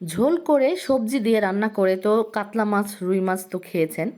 ঝোল করে সবজি দিয়ে রান্না করে তো কাতলা মাছ, রুই মাছ তো খেয়েছেন।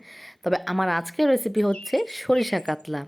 তবে আমার আজকের রেসিপি হচ্ছে সরিষা কাতলা।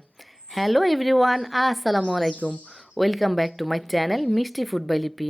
হ্যালো এভরিওয়ান আসসালামু আলাইকুম। Welcome back to my channel Mishti food by Lipi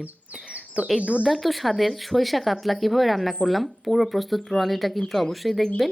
তো এই দুর্দান্ত স্বাদের সরিষা কাতলা কীভাবে রান্না করলাম, পুরো প্রস্তুত প্রণালীটা কিন্তু অবশ্যই দেখবেন।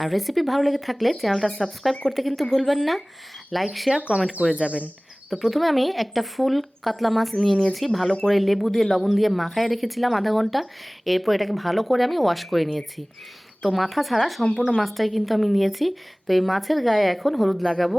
আর রেসিপি ভালো লেগে থাকলে চ্যানেলটা সাবস্ক্রাইব করতে কিন্তু ভুলবেন না। লাইক শেয়ার কমেন্ট করে যাবেন। তো প্রথমে আমি একটা ফুল কাতলা মাছ নিয়ে নিয়েছি, ভালো করে লেবু দিয়ে, লবণ দিয়ে মাখায় রেখেছিলাম আধা ঘণ্টা। এরপর এটাকে ভালো করে আমি ওয়াশ করে নিয়েছি। তো মাথা ছাড়া সম্পূর্ণ মাছটাই কিন্তু আমি নিয়েছি। তো এই মাছের গায়ে এখন হলুদ লাগাবো।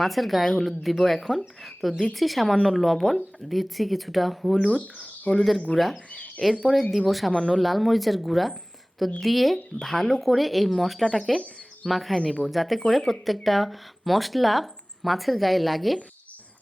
মাছের গায়ে হলুদ দিব এখন। তো দিচ্ছি সামান্য লবণ, দিচ্ছি কিছুটা হলুদ, হলুদের গুঁড়া। এরপরে দিব সামান্য লাল মরিচের গুঁড়া। তো দিয়ে ভালো করে এই মশলাটাকে মাখায় নেব, যাতে করে প্রত্যেকটা মশলা মাছের গায়ে লাগে।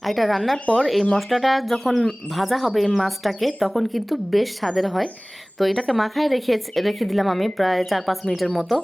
আর এটা রান্নার পর এই মশলাটা যখন ভাজা হবে এই মাছটাকে, তখন কিন্তু বেশ স্বাদের হয়। তো এটাকে মাখায় রেখে রেখে দিলাম আমি প্রায় চার পাঁচ মিনিটের মতো।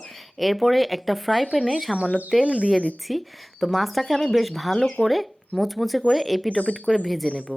এরপরে একটা ফ্রাই প্যানে সামান্য তেল দিয়ে দিচ্ছি। তো মাছটাকে আমি বেশ ভালো করে মুচমুচে করে এপিট ওপিট করে ভেজে নেব।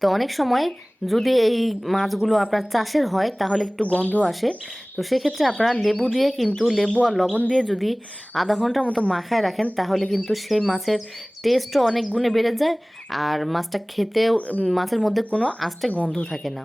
তো অনেক সময় যদি এই মাছগুলো আপনার চাষের হয়, তাহলে একটু গন্ধ আসে। তো সেক্ষেত্রে আপনারা লেবু দিয়ে কিন্তু লেবু আর লবণ দিয়ে যদি আধা ঘণ্টার মতো মাখায় রাখেন, তাহলে কিন্তু সেই মাছের টেস্টও অনেক গুণে বেড়ে যায় আর মাছটা খেতেও, মাছের মধ্যে কোনো আস্তে গন্ধ থাকে না।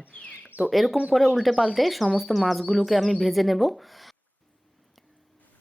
তো এরকম করে উল্টে পাল্টে সমস্ত মাছগুলোকে আমি ভেজে নেব।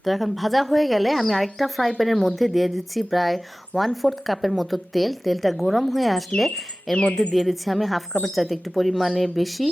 তো এখন ভাজা হয়ে গেলে আমি আরেকটা ফ্রাই প্যানের মধ্যে দিয়ে দিচ্ছি প্রায় ওয়ান ফোর্থ কাপের মতো তেল। তেলটা গরম হয়ে আসলে এর মধ্যে দিয়ে দিচ্ছি আমি হাফ কাপের চাইতে একটু পরিমাণে বেশি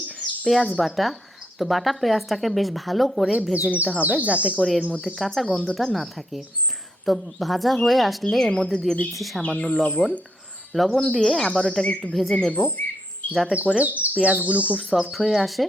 পেঁয়াজ বাটা। তো বাটা পেঁয়াজটাকে বেশ ভালো করে ভেজে নিতে হবে যাতে করে এর মধ্যে কাঁচা গন্ধটা না থাকে। তো ভাজা হয়ে আসলে এর মধ্যে দিয়ে দিচ্ছি সামান্য লবণ। লবণ দিয়ে আবার ওটাকে একটু ভেজে নেব যাতে করে পেঁয়াজগুলো খুব সফট হয়ে আসে।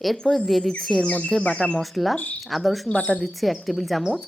এরপরে দিয়ে দিচ্ছি এর মধ্যে বাটা মশলা, আদা রসুন বাটা দিচ্ছি এক টেবিল চামচ,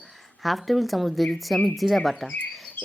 হাফ টেবিল চামচ দিয়ে দিচ্ছি আমি জিরা বাটা।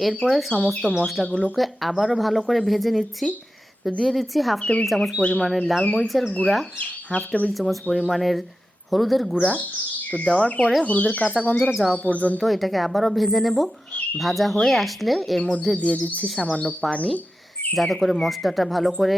এরপরে সমস্ত মশলাগুলোকে আবারও ভালো করে ভেজে নিচ্ছি। তো দিয়ে দিচ্ছি হাফ টেবিল চামচ পরিমাণের লাল মরিচের গুঁড়া, হাফ টেবিল চামচ পরিমাণের হলুদের গুঁড়া। তো দেওয়ার পরে হলুদের কাঁচা গন্ধটা যাওয়া পর্যন্ত এটাকে আবারও ভেজে নেব। ভাজা হয়ে আসলে এর মধ্যে দিয়ে দিচ্ছি সামান্য পানি, যাতে করে মশলাটা ভালো করে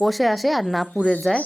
কষে আসে আর না পুড়ে যায়।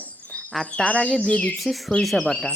আর তার আগে দিয়ে দিচ্ছি সরিষা বাটা।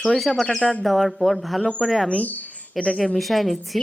সরিষা বাটাটা দেওয়ার পর ভালো করে আমি এটাকে মিশাই নিচ্ছি।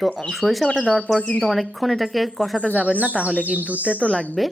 তো সরিষা বাটা দেওয়ার পর কিন্তু অনেকক্ষণ এটাকে কষাতে যাবেন না, তাহলে কিন্তু তেতো লাগবে।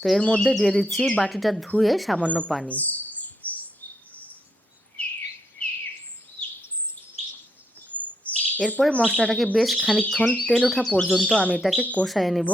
তো এর মধ্যে দিয়ে দিচ্ছি বাটিটা ধুয়ে সামান্য পানি। এরপরে মশলাটাকে বেশ খানিকক্ষণ তেল ওঠা পর্যন্ত আমি এটাকে কষায় নেব।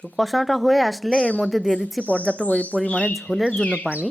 তো কষানোটা হয়ে আসলে এর মধ্যে দিয়ে দিচ্ছি পর্যাপ্ত পরিমাণে ঝোলের জন্য পানি।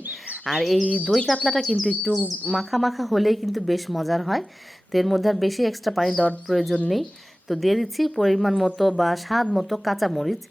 আর এই দই কাতলাটা কিন্তু একটু মাখা মাখা হলেই কিন্তু বেশ মজার হয়। তো এর মধ্যে আর বেশি এক্সট্রা পানি দেওয়ার প্রয়োজন নেই। তো দিয়ে দিচ্ছি পরিমাণ মতো বা স্বাদ মতো কাঁচামরিচ।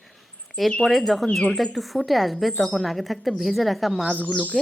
এরপরে যখন ঝোলটা একটু ফুটে আসবে তখন আগে থাকতে ভেজে রাখা মাছগুলোকে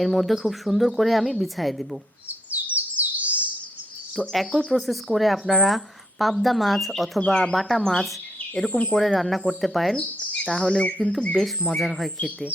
এর মধ্যে খুব সুন্দর করে আমি বিছাই দেব। তো একই প্রসেস করে আপনারা পাবদা মাছ অথবা বাটা মাছ এরকম করে রান্না করতে পারেন তাহলেও কিন্তু বেশ মজার হয় খেতে।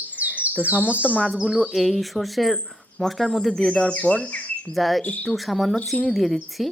তো সমস্ত মাছগুলো এই সর্ষের মশলার মধ্যে দিয়ে দেওয়ার পর যা একটু সামান্য চিনি দিয়ে দিচ্ছি,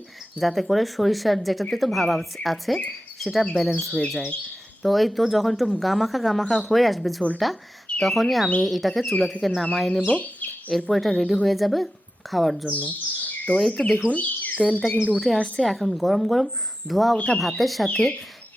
যাতে করে সরিষার যেটাতে তো ভাব আছে সেটা ব্যালেন্স হয়ে যায়। তো এই তো যখন একটু গামাখা গামাখা হয়ে আসবে ঝোলটা, তখনই আমি এটাকে চুলা থেকে নামায় নেব। এরপর এটা রেডি হয়ে যাবে খাওয়ার জন্য। তো এই তো দেখুন, তেলটা কিন্তু উঠে আসছে, এখন গরম গরম ধোয়া ওঠা ভাতের সাথে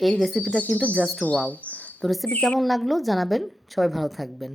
এই রেসিপিটা কিন্তু জাস্ট ওয়াও তো রেসিপি কেমন লাগল জানাবেন। সবাই ভালো থাকবেন।